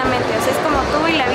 Es como tú y la